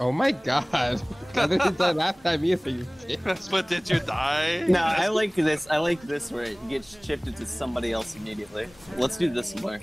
Oh my god. I didn't die last time either, you bitch. but did you die? No, I like this. I like this where it gets shifted to somebody else immediately. Let's do this more.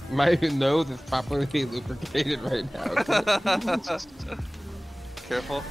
My nose is properly lubricated right now. Careful.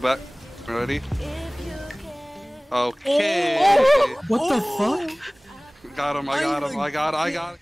Back. Ready? Okay. Oh, what the fuck? Got him, I got him, I got I got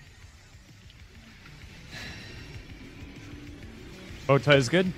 Bow tie is good.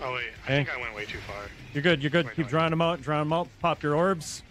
Oh wait, I think I went way too far. You're good. You're good. Wait, Keep no, drawing them out. Drawing them out. Pop your orbs.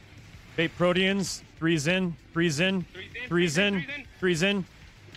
Bait proteans. Threes in. Threes in. Threes in. Threes in.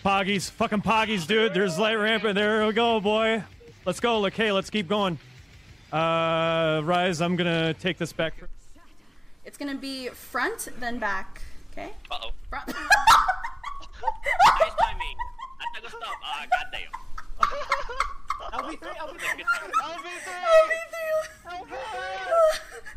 Poggies. Fucking poggies, dude. There's light rampant. There we go, boy. Let's go. Okay, let's keep going. Uh, Rise, I'm gonna take this back. It's gonna be front, then back. Okay? Uh oh. Front. Nice timing. I took a stop. Ah, goddamn. LV3, LV3,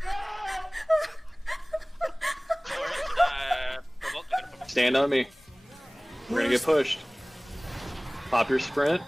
Uh, provoke, I gotta provoke. Stand on me. We're gonna get pushed. Pop your sprint.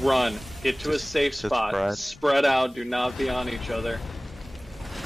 Run. Get to a safe spot. spread. Spread out. Do not be on each other.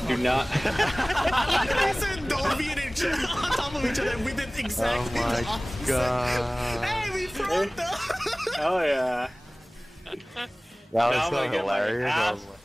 Do not. I said don't be in each other on top of each other. We did exactly Oh my the opposite. god. Hey, we front though. oh yeah. That Now was so gonna get my hilarious. Was like-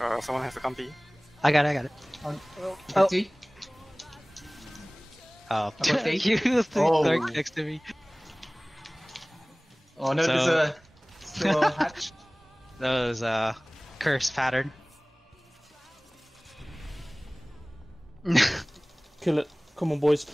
Uh, someone has to come B. I got it, I got it. On, Oh. oh. D. Oh, Okay. you Oh. dark next to me. Oh no, So- there's a still a hatch. That was uh, curse pattern. Kill it. Come on, boys.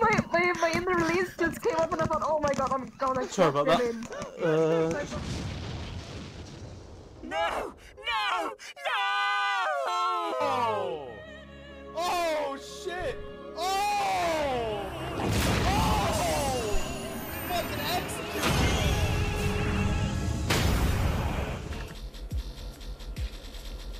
my, my, my in the release just came up and I thought, oh my god, I'm gonna Sorry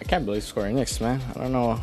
I can't believe Square Enix, man. I don't know.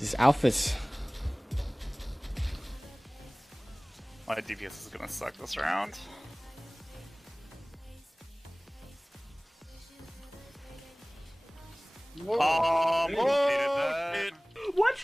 These outfits. My DPS is gonna suck this round. Um, hated that. What?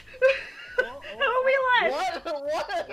oh, we left! What? What?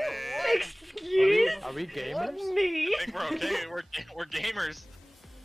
Excuse Are we gamers? me. I think we're okay. We're we're gamers.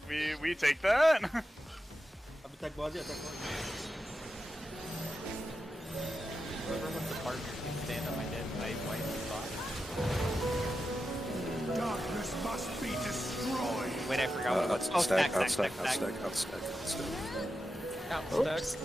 We we take that. Attack body, attack body. Wait, I forgot what it was. Oh, stack, stack, stack, stack. Oops.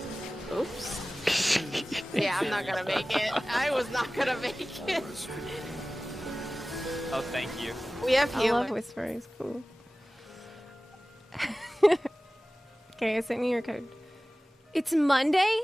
Oops. yeah, I'm not gonna make it. I was not gonna make it. Oh, thank you. We have I healer. love whispering. It's cool. Okay, send me your code. It's Monday.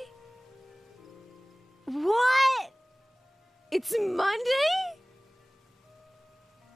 What? It's Monday?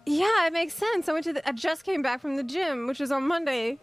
Yeah, it makes sense. I went to the. I just came back from the gym, which was on Monday.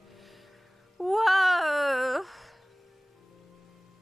Whoa.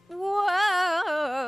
Whoa.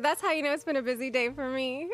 That's how you know it's been a busy day for me.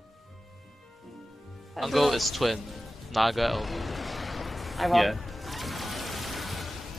Uncle is twin. Naga LB. Yeah.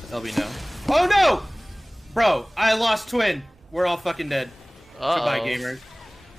LB no. Oh no! Bro, I lost twin. We're all fucking dead. Uh Goodbye, gamers.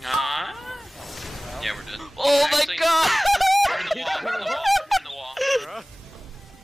Yeah, we're dead. Oh my god!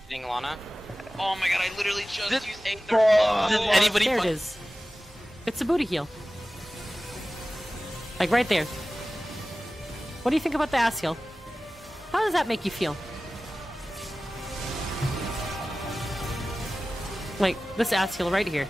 Getting Lana. Oh my god, I literally just used a third. Did anybody There it fuck- is. It's a booty heel. Like right there. What do you think about the ass heel? How does that make you feel? Like this ass heel right here.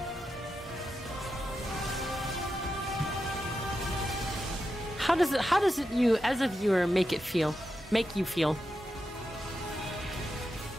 How does it? How does it you, as a viewer, make it feel? Make you feel?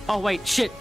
Oh wait, shit.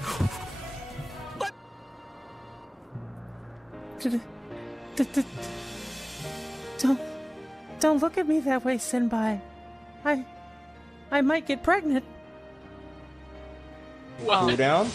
Don't, don't look at me that way, Sinbai. I, I might get pregnant. Cool down.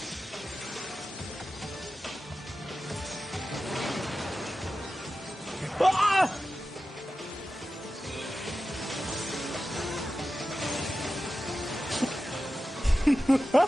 Ah!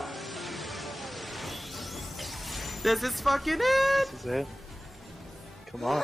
This is fucking it! This is it. Come on.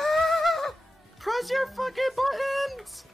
Press your fucking buttons!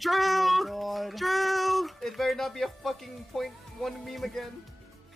Drill! Drill! Drill! It better not be a fucking point one meme again.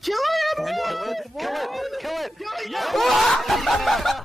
Kill him! Kill it! Kill it! Kill it! Kill it! Yeah!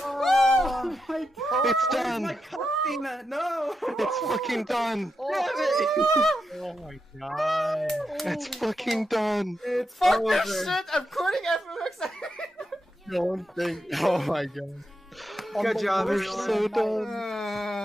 Oh my god! It's done. my cutscene? No! It's fucking done. Oh. oh my god. It's fucking done. It's Fuck over. this shit! I'm quitting FMX! Don't think. Oh my god. Good job, We're so done. Oh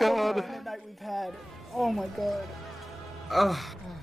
my god. night we've had. Oh my god.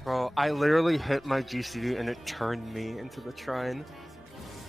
Bro, I literally hit my GCD and it turned me into the shrine.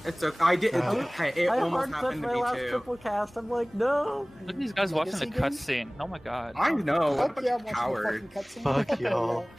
It's okay. I did. Uh, hey, it I almost hard happened to my me last too. triple cast. I'm like, no. Look at these guys watching the cutscene. Oh my god. I know. What Fuck a yeah, I'm watching the fucking cutscene. Fuck y'all.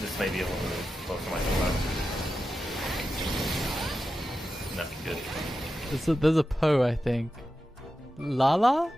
This may be a little bit close to my thought. Nothing good. There's a, there's a Poe, I think. Lala?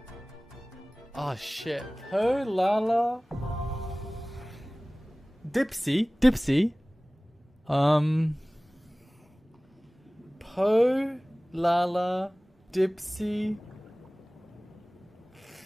Oh shit. Poe, Lala. Dipsy. Dipsy. Um. Poe, Lala, Dipsy.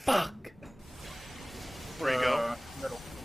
Fuck. Where you go?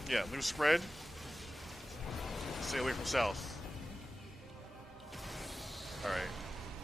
Yeah, loose spread. Stay away from south. Alright.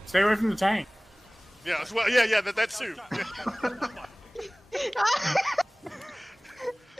Stay away from the tank. Yeah, well, yeah, yeah, that, that too.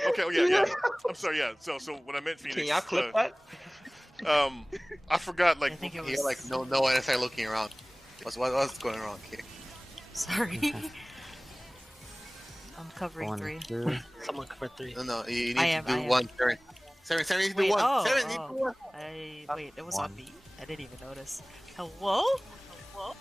okay, oh, yeah, yeah. I'm sorry, yeah. So, so when I meant Phoenix, Can y'all clip uh, Um, I forgot, like, I think it Here, like no, no one started looking around. What's what, what's going wrong here? Sorry. I'm covering three. Someone cover three. No, no, you, you need I am, do I am. one turn. Seven, seven needs Wait, one. oh, seven oh. needs to do one. I wait, it was on me. I didn't even notice. Hello? Hello?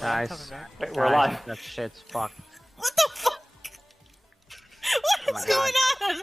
Guys, coming back. Wait, we're alive. That shit's fucked. What the fuck? What oh my is God. going on?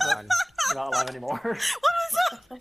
Oh we're not alive anymore. What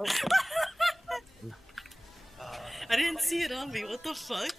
was that? I didn't see it on me. What the fuck?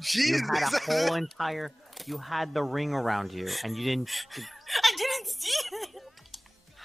Jesus. You had a whole entire. You had the ring around you, and you didn't. I didn't see it.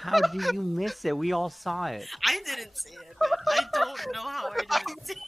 How do you miss it? We all saw it. I didn't see it. I don't know how I didn't see it.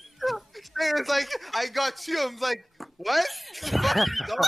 It's like I got you. I'm like, what? Fuck you, dog.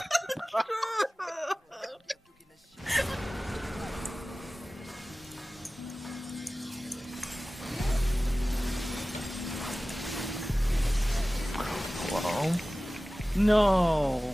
Hello? No.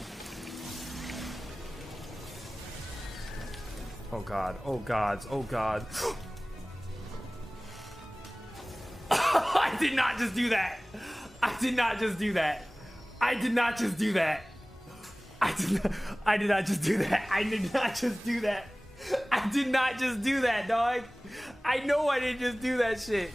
God, oh gods, oh god. I did not just do that. I did not just do that. I did not just do that. I did not, I did not just do that. I did not just do that. I did not just do that, dog. I know I didn't just do that shit.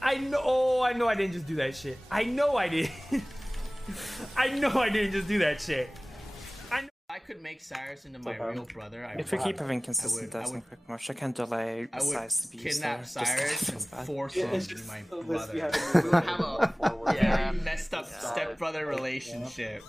I know oh, I know I didn't just do that shit. I know I did. I know I didn't just do that shit. I could make Cyrus into my So, real brother, I If we keep having consistent would- I deaths in would- quick march, I can delay I would size to be used kidnap there, just 'cause it Cyrus and force him it's to be just my the brother. we have We would have a Yeah. very messed up Yeah. stepbrother relationship.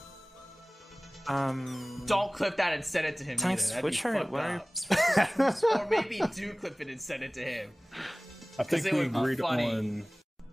Um. Don't clip that and send it to him Can I either. That'd switch be her? fucked up. or maybe do clip it and send it to him. I think it we would be agreed funny. on.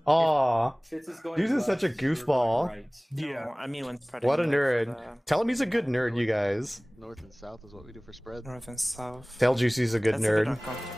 Aw. Fitz is going Dude is such a left, goofball. going right. No, I mean when spreading. What a the- nerd. the Tell him he's a good nerd, you guys. North and south is what we do for spread. North and south. Tell Juicy's a good That's a bit nerd. uncomfortable.